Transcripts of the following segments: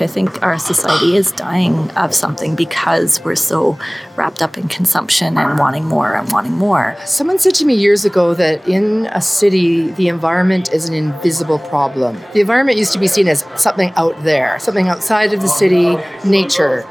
I think our society is dying of something because we're so wrapped up in consumption and wanting more and wanting more. Someone said to me years ago that in a city, the environment is an invisible problem. The environment used to be seen as something out there, something outside of the city, nature.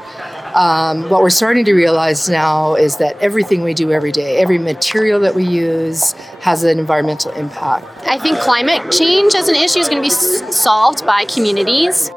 Um, what we're starting to realize now is that everything we do every day, every material that we use, has an environmental impact. I think climate change as an issue is going to be s- solved by communities.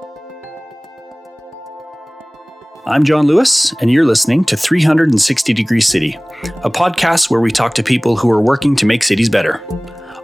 I'm John Lewis, and you're listening to 360 Degree City, a podcast where we talk to people who are working to make cities better.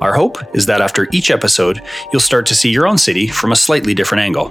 Our hope is that after each episode, you'll start to see your own city from a slightly different angle.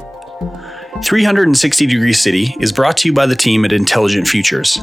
360 Degree City is brought to you by the team at Intelligent Futures.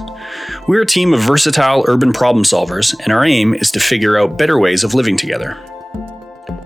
We're a team of versatile urban problem solvers, and our aim is to figure out better ways of living together.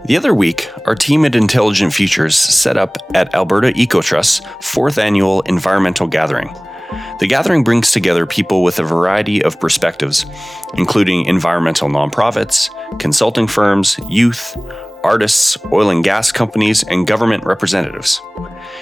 The other week, our team at Intelligent Futures set up at Alberta EcoTrust's fourth annual environmental gathering. The gathering brings together people with a variety of perspectives, including environmental nonprofits, consulting firms, youth, artists, oil and gas companies, and government representatives.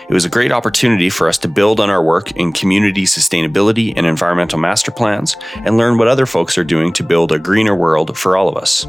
It was a great opportunity for us to build on our work in community sustainability and environmental master plans and learn what other folks are doing to build a greener world for all of us.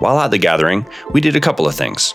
While at the gathering, we did a couple of things.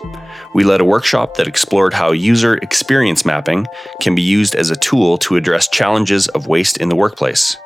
We led a workshop that explored how user experience mapping can be used as a tool to address challenges of waste in the workplace.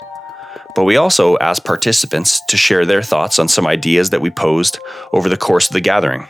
But we also asked participants to share their thoughts on some ideas that we posed over the course of the gathering.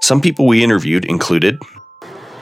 Some people we interviewed included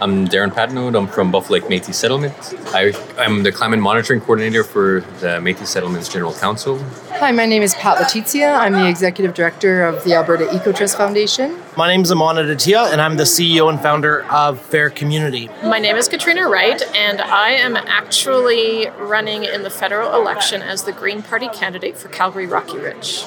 I'm Darren Patnode. I'm from Buffalo Lake Métis Settlement. I, I'm the climate monitoring coordinator for the Métis Settlements General Council. Hi, my name is Pat Letizia. I'm the executive director of the Alberta EcoTrust Foundation. My name is Amana Datia, and I'm the CEO and founder of Fair Community. My name is Katrina Wright, and I am actually running in the federal election as the Green Party candidate for Calgary Rocky Ridge.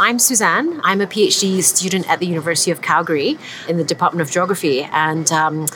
I'm Suzanne. I'm a PhD student at the University of Calgary in the Department of Geography, and um,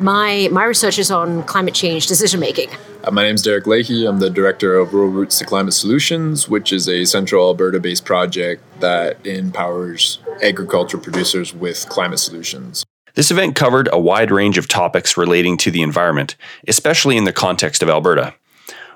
my my research is on climate change decision making. Uh, my name is Derek Leahy. I'm the director of Rural Routes to Climate Solutions, which is a central Alberta based project that empowers agriculture producers with climate solutions. This event covered a wide range of topics relating to the environment, especially in the context of Alberta.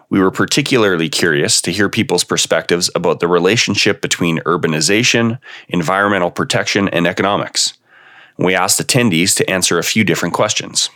We were particularly curious to hear people's perspectives about the relationship between urbanization, environmental protection, and economics. We asked attendees to answer a few different questions.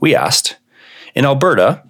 We asked In Alberta,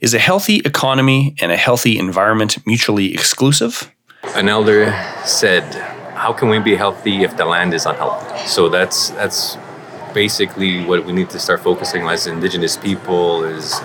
is a healthy economy and a healthy environment mutually exclusive? An elder said, "How can we be healthy if the land is unhealthy?" So that's that's basically what we need to start focusing on as Indigenous people is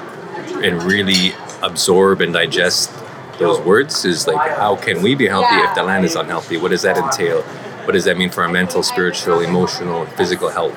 and really absorb and digest those words is like how can we be healthy if the land is unhealthy? What does that entail? What does that mean for our mental, spiritual, emotional, and physical health?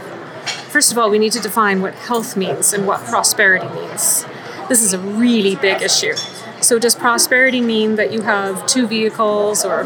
First of all, we need to define what health means and what prosperity means. This is a really big issue. So, does prosperity mean that you have two vehicles or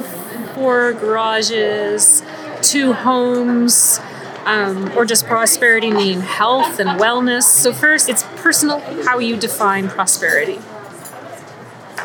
four garages, two homes? Um, or does prosperity mean health and wellness? So, first, it's personal how you define prosperity.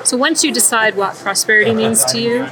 So, once you decide what prosperity means to you,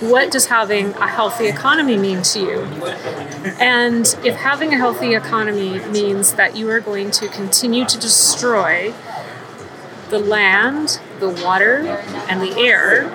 what does having a healthy economy mean to you? And if having a healthy economy means that you are going to continue to destroy the land, the water, and the air,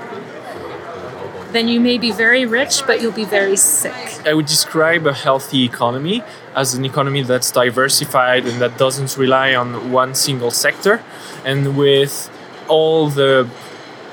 then you may be very rich, but you'll be very sick. I would describe a healthy economy as an economy that's diversified and that doesn't rely on one single sector. And with all the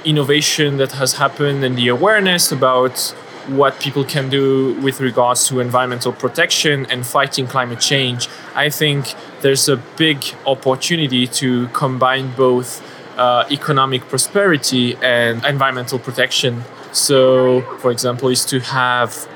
innovation that has happened and the awareness about what people can do with regards to environmental protection and fighting climate change, I think there's a big opportunity to combine both uh, economic prosperity and environmental protection. So, for example, is to have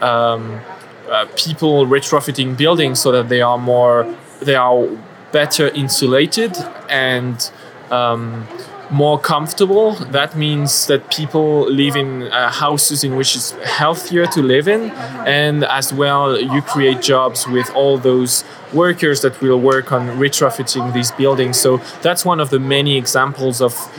um, uh, people retrofitting buildings so that they are more, they are better insulated and um, more comfortable. That means that people live in uh, houses in which it's healthier to live in, and as well, you create jobs with all those workers that will work on retrofitting these buildings. So that's one of the many examples of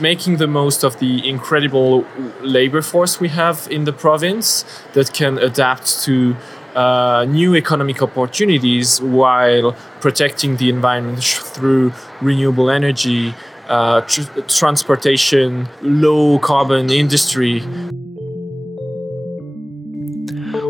making the most of the incredible labor force we have in the province that can adapt to uh, new economic opportunities while protecting the environment through renewable energy, uh, tr- transportation, low carbon industry.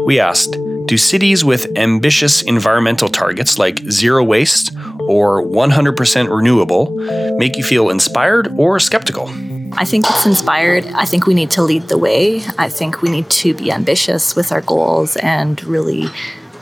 We asked Do cities with ambitious environmental targets like zero waste or 100% renewable make you feel inspired or skeptical? I think it's inspired. I think we need to lead the way. I think we need to be ambitious with our goals and really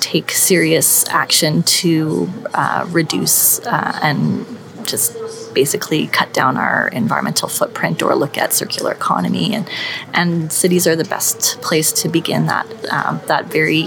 take serious action to uh, reduce uh, and just basically cut down our environmental footprint or look at circular economy. And and cities are the best place to begin that um, that very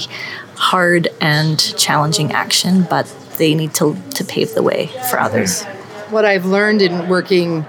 hard and challenging action but they need to to pave the way for others. What i've learned in working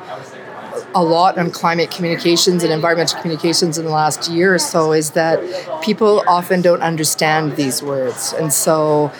a lot on climate communications and environmental communications in the last year or so is that people often don't understand these words. And so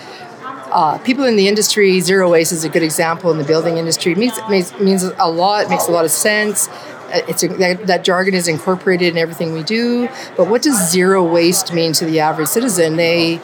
uh, people in the industry, zero waste is a good example in the building industry. It means, means, means a lot, it makes a lot of sense. Uh, it's a, that, that, jargon is incorporated in everything we do. But what does zero waste mean to the average citizen? They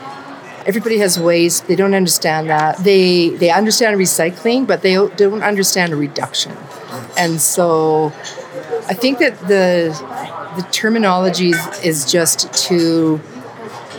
everybody has waste. They don't understand that. They they understand recycling, but they don't understand reduction. And so, I think that the the terminology is just to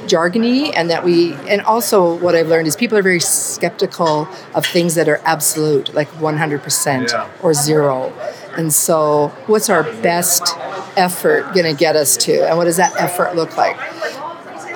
jargony and that we and also what i've learned is people are very skeptical of things that are absolute like 100% yeah. or zero and so what's our best effort going to get us to and what does that effort look like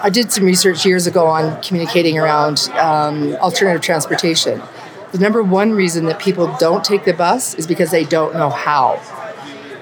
i did some research years ago on communicating around um, alternative transportation the number one reason that people don't take the bus is because they don't know how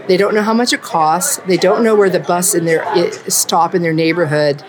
they don't know how much it costs. They don't know where the bus in their stop in their neighborhood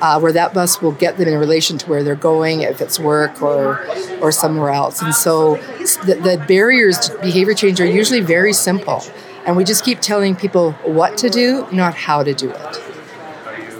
uh, where that bus will get them in relation to where they're going, if it's work or or somewhere else. And so the, the barriers to behavior change are usually very simple, and we just keep telling people what to do, not how to do it.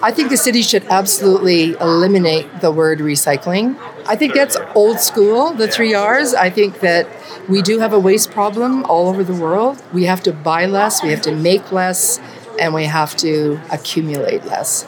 I think the city should absolutely eliminate the word recycling. I think that's old school, the three R's. I think that we do have a waste problem all over the world. We have to buy less, we have to make less, and we have to accumulate less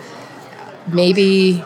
maybe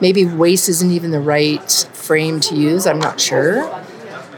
maybe waste isn't even the right frame to use. I'm not sure,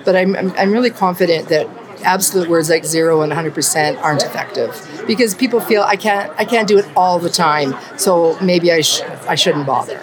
but I'm I'm, I'm really confident that absolute words like zero and 100% aren't effective because people feel I can't I can't do it all the time, so maybe I sh- I shouldn't bother.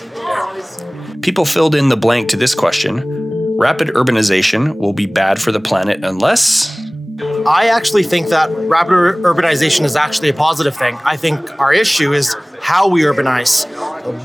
People filled in the blank to this question. Rapid urbanization will be bad for the planet unless I actually think that rapid urbanization is actually a positive thing. I think our issue is how we urbanize.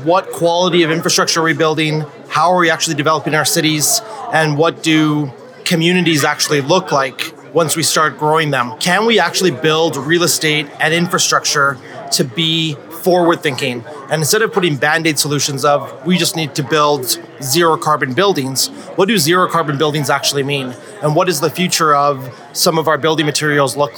What quality of infrastructure are we building? How are we actually developing our cities? And what do communities actually look like once we start growing them? Can we actually build real estate and infrastructure to be forward thinking. And instead of putting band aid solutions of we just need to build zero carbon buildings, what do zero carbon buildings actually mean? And what does the future of some of our building materials look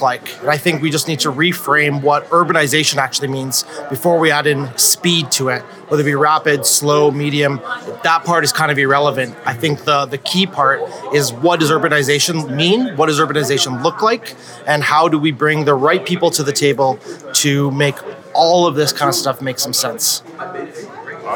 like? And I think we just need to reframe what urbanization actually means before we add in speed to it, whether it be rapid, slow, medium. That part is kind of irrelevant. I think the, the key part is what does urbanization mean? What does urbanization look like? And how do we bring the right people to the table to make all of this kind of stuff makes some sense.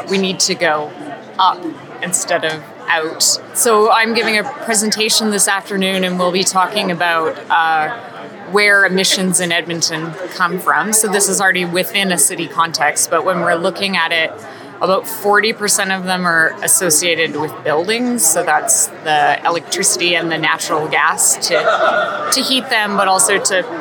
We need to go up instead of out. So I'm giving a presentation this afternoon, and we'll be talking about uh, where emissions in Edmonton come from. So this is already within a city context, but when we're looking at it, about 40% of them are associated with buildings. So that's the electricity and the natural gas to, to heat them, but also to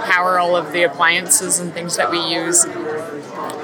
power all of the appliances and things that we use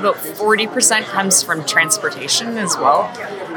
about 40% comes from transportation as well.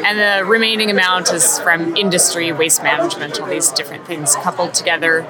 And the remaining amount is from industry, waste management, all these different things coupled together.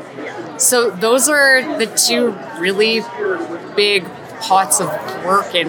So those are the two really big pots of work in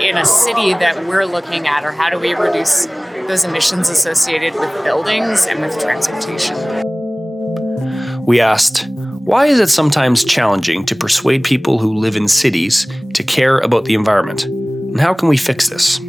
in a city that we're looking at or how do we reduce those emissions associated with buildings and with transportation. We asked why is it sometimes challenging to persuade people who live in cities to care about the environment? And how can we fix this?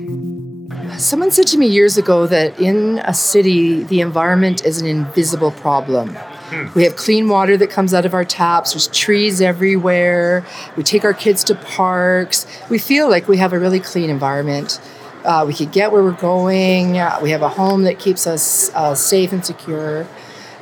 Someone said to me years ago that in a city, the environment is an invisible problem. Hmm. We have clean water that comes out of our taps. There's trees everywhere. We take our kids to parks. We feel like we have a really clean environment. Uh, we could get where we're going. Uh, we have a home that keeps us uh, safe and secure.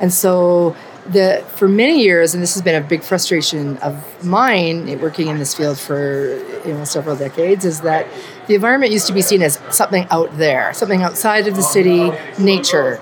And so, the for many years, and this has been a big frustration of mine, working in this field for you know several decades, is that the environment used to be seen as something out there, something outside of the city, nature.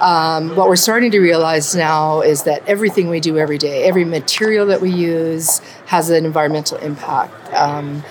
Um, what we're starting to realize now is that everything we do every day, every material that we use, has an environmental impact. Um,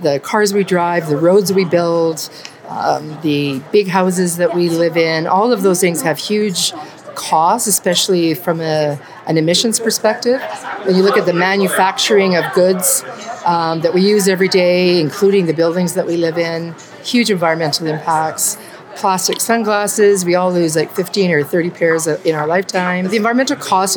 the cars we drive, the roads we build, um, the big houses that we live in, all of those things have huge costs, especially from a, an emissions perspective. When you look at the manufacturing of goods um, that we use every day, including the buildings that we live in, huge environmental impacts plastic sunglasses. We all lose like 15 or 30 pairs in our lifetime. The environmental cost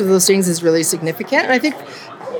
of those things is really significant. And I think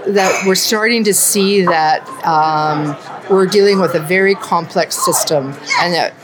that we're starting to see that um, we're dealing with a very complex system and that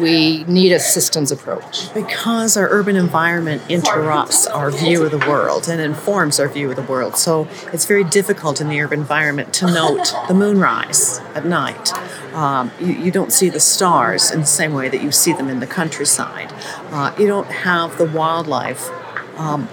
we need a systems approach. Because our urban environment interrupts our view of the world and informs our view of the world. So it's very difficult in the urban environment to note the moonrise at night. Um, you, you, don't see the stars in the same way that you see them in the countryside. Uh, you don't have the wildlife um,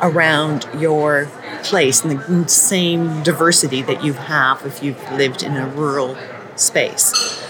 around your place in the same diversity that you have if you've lived in a rural space.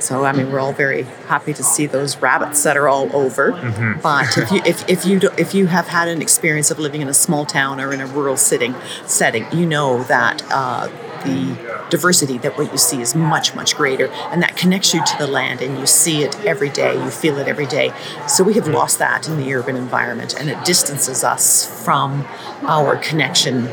So I mean, we're all very happy to see those rabbits that are all over. Mm-hmm. But if you if, if you if you have had an experience of living in a small town or in a rural sitting setting, you know that uh, the diversity that what you see is much much greater, and that connects you to the land, and you see it every day, you feel it every day. So we have lost that in the urban environment, and it distances us from our connection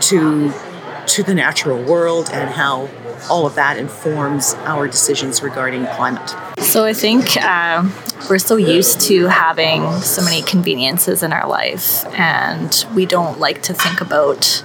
to to the natural world and how all of that informs our decisions regarding climate. So I think uh, we're so used to having so many conveniences in our life, and we don't like to think about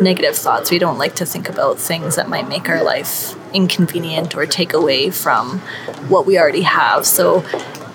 negative thoughts. We don't like to think about things that might make our life inconvenient or take away from what we already have. So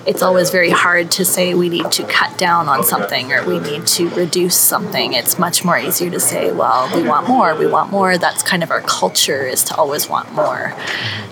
it's always very hard to say we need to cut down on something or we need to reduce something. It's much more easier to say, well, we want more, we want more. That's kind of our culture is to always want more.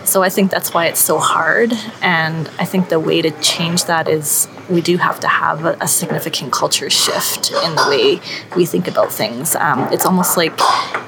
So I think that's why it's so hard. And I think the way to change that is we do have to have a, a significant culture shift in the way we think about things. Um, it's almost like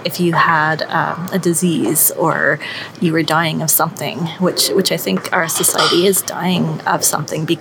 if you had um, a disease or you were dying of something, which which I think our society is dying of something because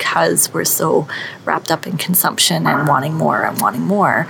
we're so wrapped up in consumption and wanting more and wanting more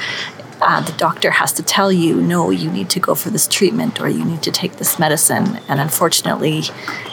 uh, the doctor has to tell you, no, you need to go for this treatment or you need to take this medicine. And unfortunately,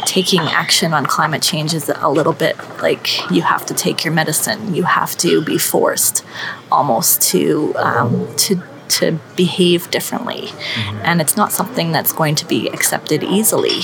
taking action on climate change is a little bit like you have to take your medicine. You have to be forced almost to um, to to behave differently, mm-hmm. and it's not something that's going to be accepted easily.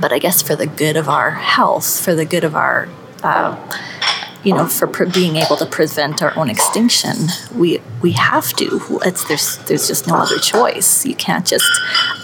But I guess for the good of our health, for the good of our uh, you know, for pre- being able to prevent our own extinction, we we have to. It's there's there's just no other choice. You can't just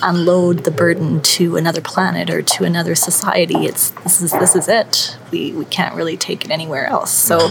unload the burden to another planet or to another society. It's this is this is it. We we can't really take it anywhere else. So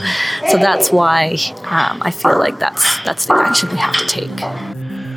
so that's why um, I feel like that's that's the action we have to take.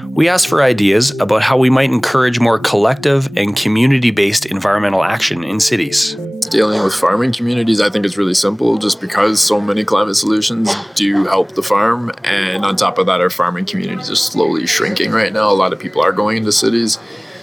We asked for ideas about how we might encourage more collective and community based environmental action in cities dealing with farming communities, I think it's really simple just because so many climate solutions do help the farm. And on top of that, our farming communities are slowly shrinking right now. A lot of people are going into cities.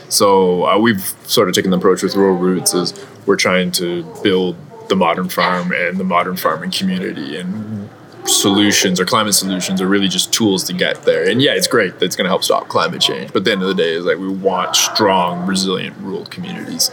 So uh, we've sort of taken the approach with Rural Routes is we're trying to build the modern farm and the modern farming community and solutions or climate solutions are really just tools to get there. And yeah, it's great that it's going to help stop climate change. But at the end of the day, is like we want strong, resilient rural communities.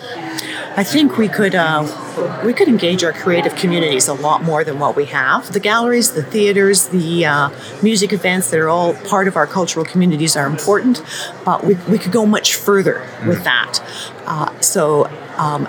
I think we could uh, we could engage our creative communities a lot more than what we have. The galleries, the theaters, the uh, music events that are all part of our cultural communities are important, but we, we could go much further with mm. that. Uh, so um,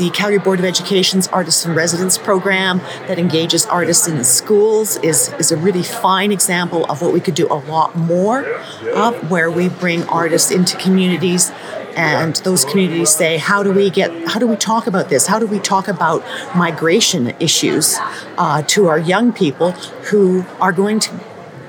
the Calgary Board of Education's Artists in Residence program that engages artists in schools is, is a really fine example of what we could do a lot more of, where we bring artists into communities and those communities say how do we get how do we talk about this? How do we talk about migration issues uh, to our young people who are going to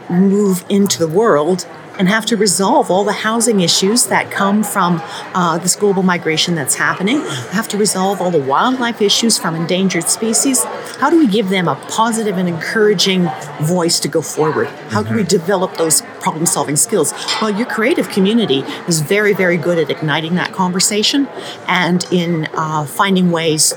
move into the world and have to resolve all the housing issues that come from uh, this global migration that's happening, have to resolve all the wildlife issues from endangered species. How do we give them a positive and encouraging voice to go forward? How can we develop those problem solving skills? Well, your creative community is very, very good at igniting that conversation and in uh, finding ways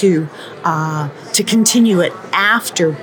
to uh, to continue it after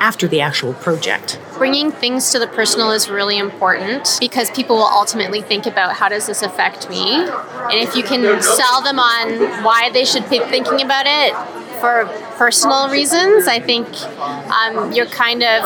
after the actual project. Bringing things to the personal is really important because people will ultimately think about how does this affect me? And if you can sell them on why they should be thinking about it for personal reasons, I think um, you're kind of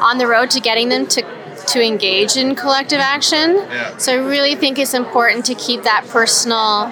on the road to getting them to to engage in collective action. Yeah. So I really think it's important to keep that personal,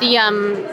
the um,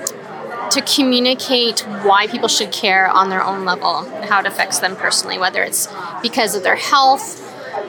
to communicate why people should care on their own level how it affects them personally, whether it's because of their health,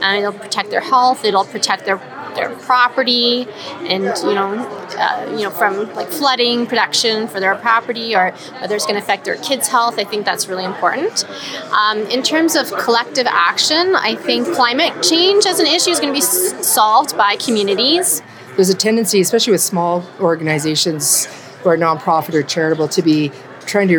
and it'll protect their health, it'll protect their their property, and you know, uh, you know, from like flooding protection for their property, or whether it's going to affect their kids' health. I think that's really important. Um, in terms of collective action, I think climate change as an issue is going to be s- solved by communities. There's a tendency, especially with small organizations who are nonprofit or charitable, to be trying to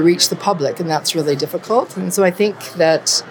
reach the public, and that's really difficult. And so I think that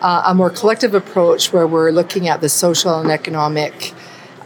uh, a more collective approach where we're looking at the social and economic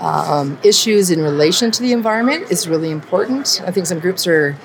um, issues in relation to the environment is really important. I think some groups are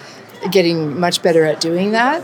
getting much better at doing that.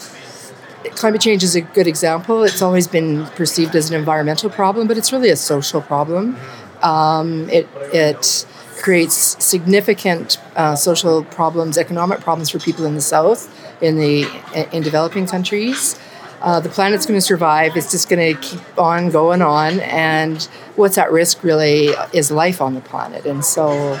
Climate change is a good example. It's always been perceived as an environmental problem, but it's really a social problem. Um, it, it creates significant uh, social problems, economic problems for people in the South, in the in developing countries. Uh, the planet's going to survive. It's just going to keep on going on, and what's at risk really is life on the planet. And so,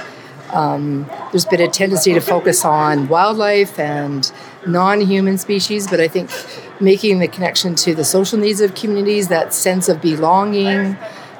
um, there's been a tendency to focus on wildlife and non-human species, but I think making the connection to the social needs of communities, that sense of belonging,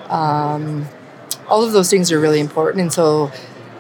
um, all of those things are really important. And so,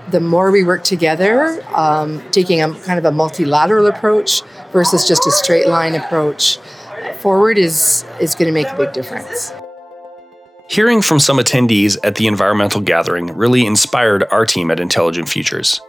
the more we work together, um, taking a kind of a multilateral approach versus just a straight line approach forward is is going to make a big difference. Hearing from some attendees at the environmental gathering really inspired our team at Intelligent Futures.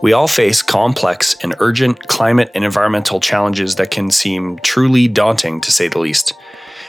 We all face complex and urgent climate and environmental challenges that can seem truly daunting, to say the least.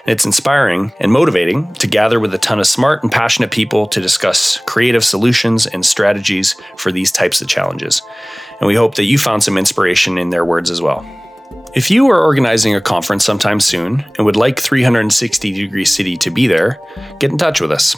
It's inspiring and motivating to gather with a ton of smart and passionate people to discuss creative solutions and strategies for these types of challenges. And we hope that you found some inspiration in their words as well. If you are organizing a conference sometime soon and would like 360 Degree City to be there, get in touch with us.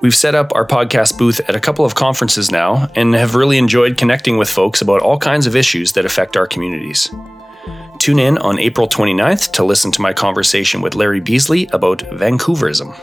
We've set up our podcast booth at a couple of conferences now and have really enjoyed connecting with folks about all kinds of issues that affect our communities. Tune in on April 29th to listen to my conversation with Larry Beasley about Vancouverism.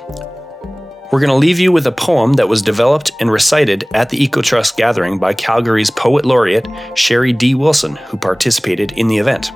We're going to leave you with a poem that was developed and recited at the EcoTrust gathering by Calgary's poet laureate, Sheri-D Wilson, who participated in the event.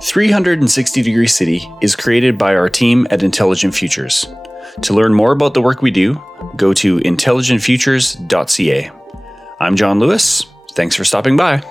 360 Degree City is created by our team at Intelligent Futures. To learn more about the work we do, go to intelligentfutures.ca. I'm John Lewis. Thanks for stopping by.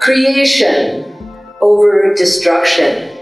Creation over destruction.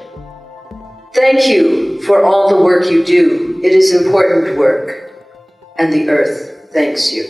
Thank you for all the work you do. It is important work, and the earth thanks you.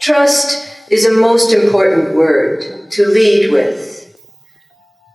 Trust is a most important word to lead with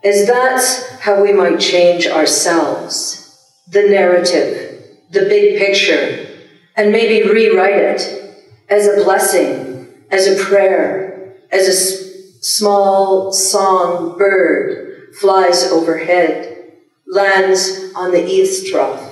as that's how we might change ourselves, the narrative, the big picture, and maybe rewrite it as a blessing, as a prayer, as a small song bird flies overhead, lands on the eavestrough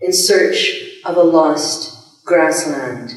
in search of a lost grassland.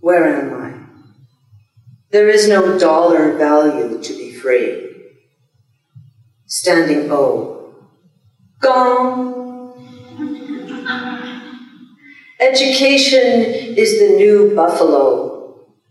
Where am I? There is no dollar value to be free standing O. Gong. Education is the new buffalo.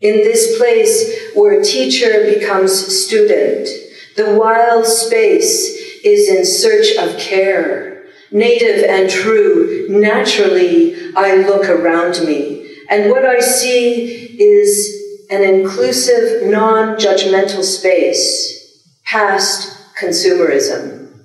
In this place where teacher becomes student, the wild space is in search of care. Native and true, naturally I look around me, and what I see is an inclusive, non judgmental space, past consumerism.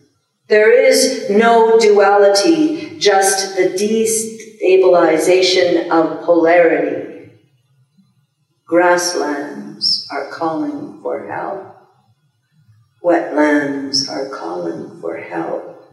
There is no duality, just the destabilization of polarity. Grasslands are calling for help. Wetlands are calling for help.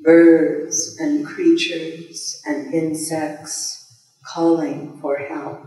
Birds and creatures and insects calling for help.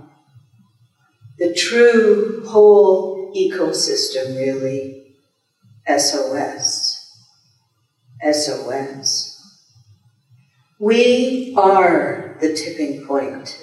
The true whole ecosystem, really. SOS. SOS. We are the tipping point.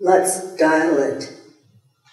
Let's dial it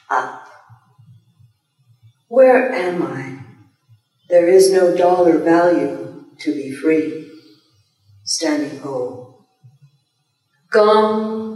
up. Where am I? There is no dollar value to be free. Standing O. Gong.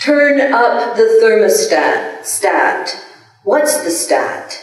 Turn up the thermostat. Stat. What's the stat?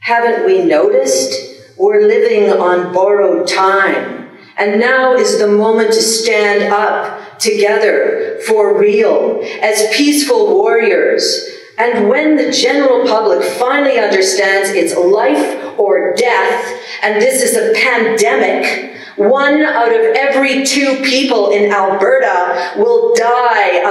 Haven't we noticed? We're living on borrowed time. And now is the moment to stand up together for real as peaceful warriors. And when the general public finally understands it's life or death, and this is a pandemic, one out of every two people in Alberta will die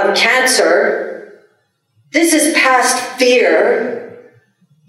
of cancer. This is past fear.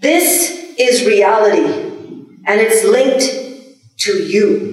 This is reality, and it's linked to you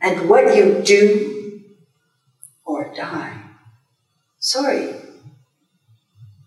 and what you do die. Sorry,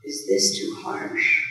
is this too harsh?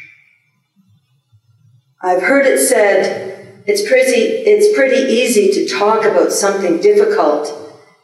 I've heard it said it's pretty, it's pretty easy to talk about something difficult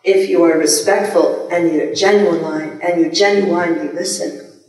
if you are respectful and you're genuine and you genuinely listen.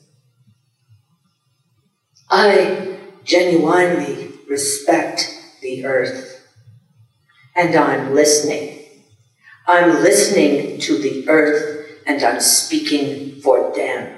I genuinely respect the earth and I'm listening. I'm listening to the earth and I'm speaking for them.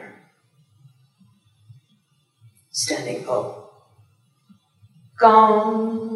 Standing up. Gong.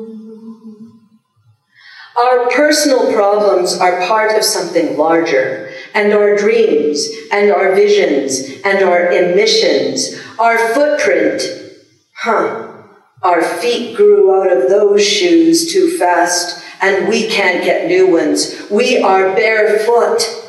Our personal problems are part of something larger, and our dreams, and our visions, and our emissions, our footprint. Huh. Our feet grew out of those shoes too fast and we can't get new ones. We are barefoot.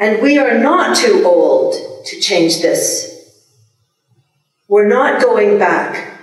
And we are not too old to change this. We're not going back.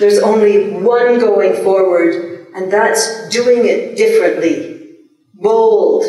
There's only one going forward, and that's doing it differently. Bold,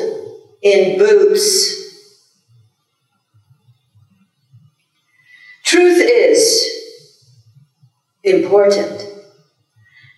in boots. Truth is important.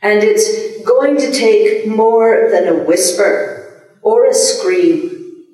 And it's going to take more than a whisper, or a scream,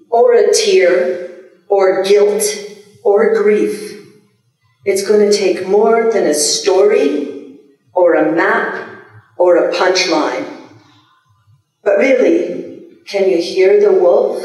or a tear, or guilt, or grief. It's going to take more than a story, or a map, or a punchline. But really, can you hear the wolf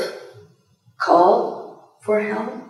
call for help?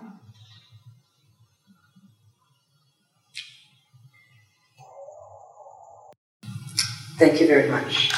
Thank you very much.